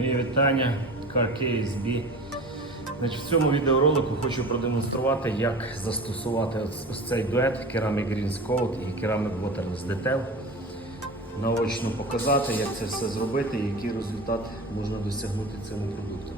Моє вітання, CarKey SB. Значить, в цьому відеоролику хочу продемонструвати, як застосувати ось, цей дует Ceramic Greens Coat і Ceramic Waterless Detail. Наочно показати, як це все зробити і який результат можна досягнути цим продуктом.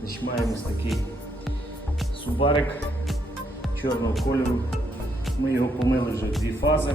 Значить, маємо ось такий субарик чорного кольору. Ми його помили вже в дві фази.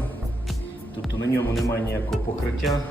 Тобто на ньому немає ніякого покриття.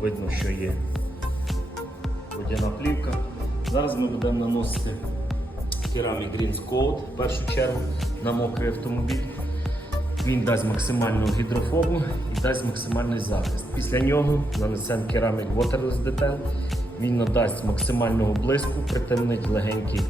Видно, що є водяна плівка. Зараз ми будемо наносити Ceramic Greens Coat в першу чергу на мокрий автомобіль. Він дасть максимальну гідрофобу і дасть максимальний захист. Після нього нанесемо Ceramic Waterless Detail. Він надасть максимального блиску, притемнить легенький,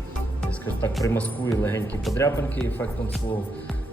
скажу так, примаскує легенькі подряпинки ефектом свого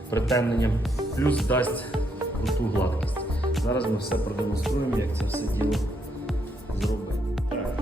притемнення, плюс дасть круту гладкість. Зараз ми все продемонструємо, як це все діло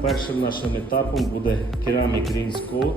першим нашим етапом буде Ceramic Greens Coat.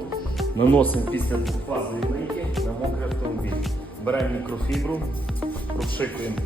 Наносимо після двохфазової мийки на мокрий автомобіль. Беремо мікрофібру, прошикуємо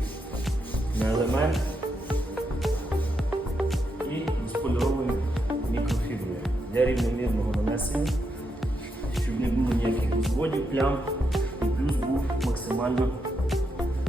на елемент і розполіровуємо мікрофіброю для рівномірного нанесення, щоб не було ніяких узводів, плям і плюс був максимально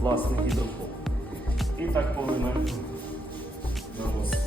класний гідрофоб. І так по елементу наносимо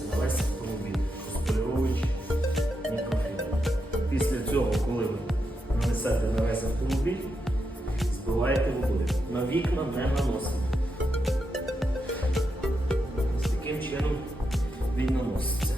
Наносимо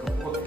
капот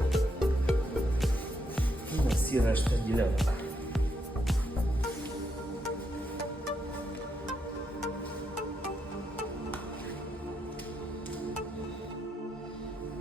всі решта ділянок.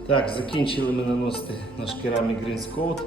Так, закінчили ми наносити наш Ceramic Greens Coat.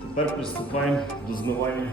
Тепер приступаємо до змивання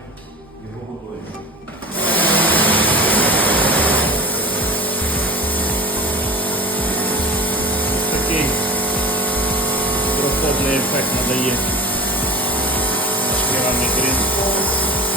його водою. Ось такий проходний ефект надає наш Ceramic Greens Coat.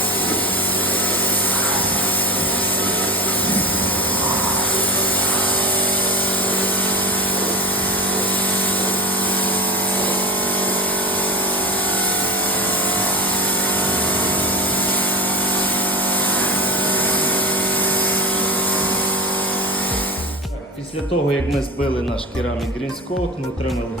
Після того, як ми збили наш Greens Coat, ми отримали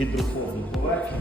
гідрофобну поверхню.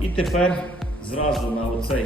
І тепер зразу на оцей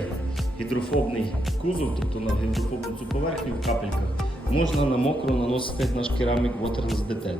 гідрофобний кузов, тобто на гідрофобну цю поверхню в капельках, можна на мокро наносити наш Ceramic Waterless Detail.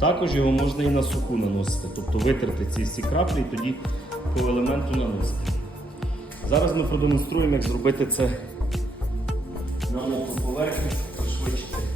Також його можна і на суху наносити, тобто витерти ці всі краплі і тоді по елементу наносити. Зараз ми продемонструємо, як зробити це на мокру поверхню, пришвидшити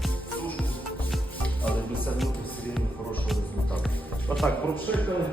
досягнути все рівно хорошого результату. Отак пропшикали.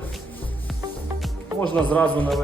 Можна зразу на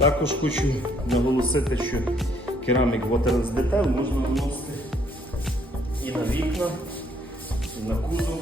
Також хочу наголосити, що керамік Waterless Detail можна наносити і на вікна, і на кузов,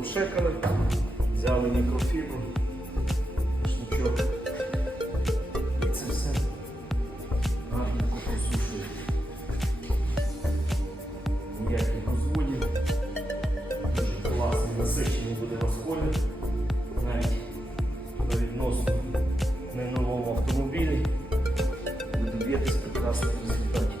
доб'єтесь прекрасних результатів.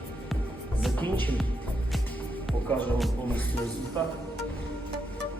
Закінчимо. Покажу вам повністю результат.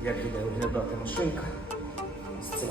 як буде виглядати машинка. Ось це.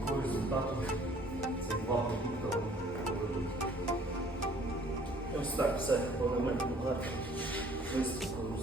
Якого результату ці два продукти проведуть. Ось так все по елементу гарно. Виставку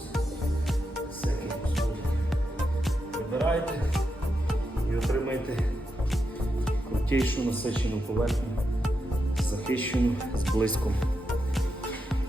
всяких. Вибирайте і отримайте крутішу насичену поверхню, захищену з блиском.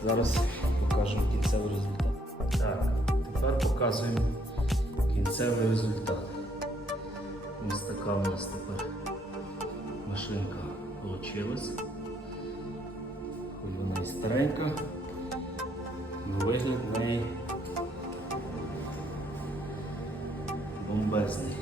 Зараз покажемо кінцевий результат. Так, тепер показуємо кінцевий результат. Ось така у нас тепер машинка вийшла. Хоч вона і старенька, але вигляд в неї бомбезний.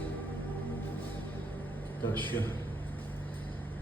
Так що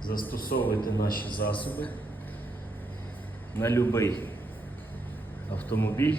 застосовуйте наші засоби на будь-який автомобіль,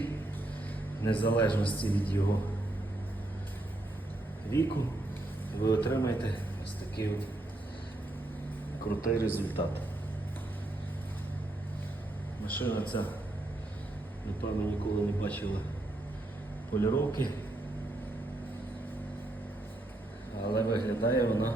в незалежності від його віку, ви отримаєте ось такий от крутий результат. Машина ця, напевно, ніколи не бачила поліровки, але виглядає вона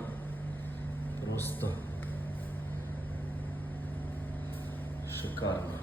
просто шикарно.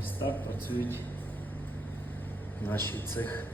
Ось так працюють наші цих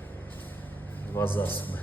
два засоби.